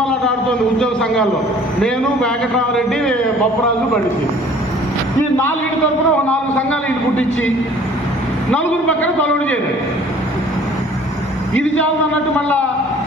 కుమ్మాలాట ఆడుతోంది ఉద్యోగ సంఘాల్లో నేను వెంకటరామరెడ్డి బొప్పరాజు బండిసి ఈ నాలుగింటి తరపున ఒక నాలుగు సంఘాలు ఇటు పుట్టించి నలుగురు పక్కన తొలగడు చేయలేదు ఇది చాలు అన్నట్టు మళ్ళా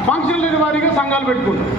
ఫంక్షన్ లేని వారిగా సంఘాలు పెట్టుకుంటాం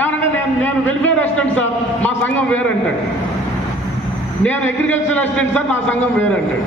ఏమనంటే నేను నేను వెల్ఫేర్ రెసిడెంట్ సార్ మా సంఘం వేరంటాడు. నేను అగ్రికల్చర్ రెసిడెంట్ సార్ నా సంఘం వేరంటాడు.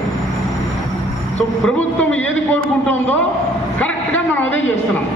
సో ప్రభుత్వం ఏది కోరుకుంటుందో కరెక్ట్గా మనం అదే చేస్తున్నాం.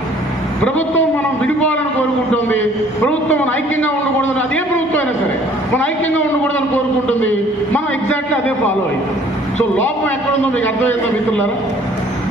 ప్రభుత్వం మనం విడిపోవాలని కోరుకుంటుంది. ప్రభుత్వం మన ఐక్యంగా ఉండకూడదు అదే ప్రభుత్వం అయినా సరే మన ఐక్యంగా ఉండకూడదని కోరుకుంటుంది. మనం ఎగ్జాక్ట్లీ అదే ఫాలో అవుతాం సో లోపం ఎక్కడుందో మీకు అర్థమైందో మిత్రులారా?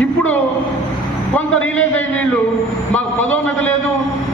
ఇప్పుడు కొంత రియలైజ్ అయ్యి వీళ్ళు మాకు పదోన్నత లేదు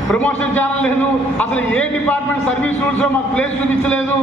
ప్రమోషన్ ఛానల్ లేదు అసలు ఏ డిపార్ట్మెంట్ సర్వీస్ రూల్స్ మాకు ప్లేస్ చూపించలేదు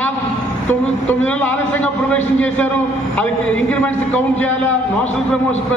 మాకు తొమ్మిది తొమ్మిది నెలలు ఆలస్యంగా ప్రొవేషన్ చేశారు. అది ఇంక్రిమెంట్స్ కౌంట్ చేయాలా? నోషనల్ ప్రమోషన్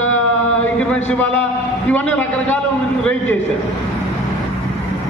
ఇంక్రిమెంట్స్ ఇవ్వాలా? ఇవన్నీ రకరకాల రైట్ చేశారు.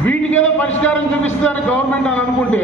వీటికి ఏదో పరిష్కారం చూపిస్తారు గవర్నమెంట్ అని అనుకుంటే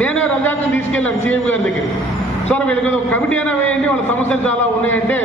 నేనే రజాకం తీసుకెళ్ళాను సీఎం గారి దగ్గరికి. సార్ వీళ్ళకి ఏదో కమిటీ అయినా వేయండి వాళ్ళ సమస్యలు చాలా ఉన్నాయంటే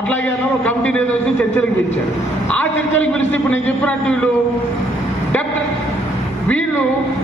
అట్లాగే అన్నారు కమిటీ కమిటీని ఏదో వచ్చి చర్చలకు పిలిచారు. ఆ చర్చలకు పిలిస్తే ఇప్పుడు నేను చెప్పినట్టు వీళ్ళు డెప్ట్ వీళ్ళు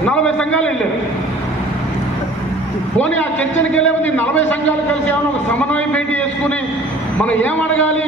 నలభై సంఘాలు వెళ్ళారు. పోనీ ఆ చర్చలకు వెళ్ళేది నలభై సంఘాలు కలిసి ఏమైనా ఒక సమన్వయం భేటీ చేసుకుని మనం ఏం అడగాలి?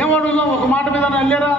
ఏం అడుగుదాం? ఒక మాట మీద వెళ్ళారా?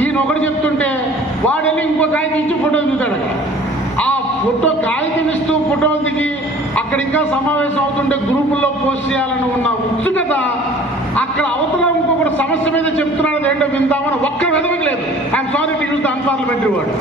ఈయన ఒకటి చెప్తుంటే వాడు వెళ్ళి ఇంకో కాగితం ఇచ్చి ఫోటోలు దిగుతాడు అక్కడ. ఆ ఫోటో కాగితం ఇస్తూ ఫోటోలు దిగి అక్కడ ఇంకా సమావేశం అవుతుంటే గ్రూపుల్లో పోస్ట్ చేయాలని ఉన్న ఉత్సుకత అక్కడ అవతల ఇంకొకటి సమస్య మీద చెప్తున్నాడు ఏంటో విందామని ఒక్క విధవకి లేదు. I'm sorry to use the unparliamentary word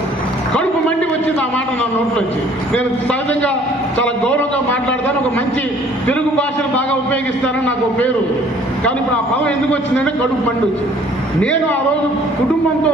కడుపు మండి వచ్చింది ఆ మాట నా నోట్లోంచి నేను సహజంగా చాలా గౌరవంగా మాట్లాడతాను. ఒక మంచి తెలుగు భాషను బాగా ఉపయోగిస్తానని నాకు పేరు కానీ ఇప్పుడు ఆ పదం ఎందుకు వచ్చిందంటే కడుపు మండి వచ్చింది. నేను ఆ రోజు కుటుంబంతో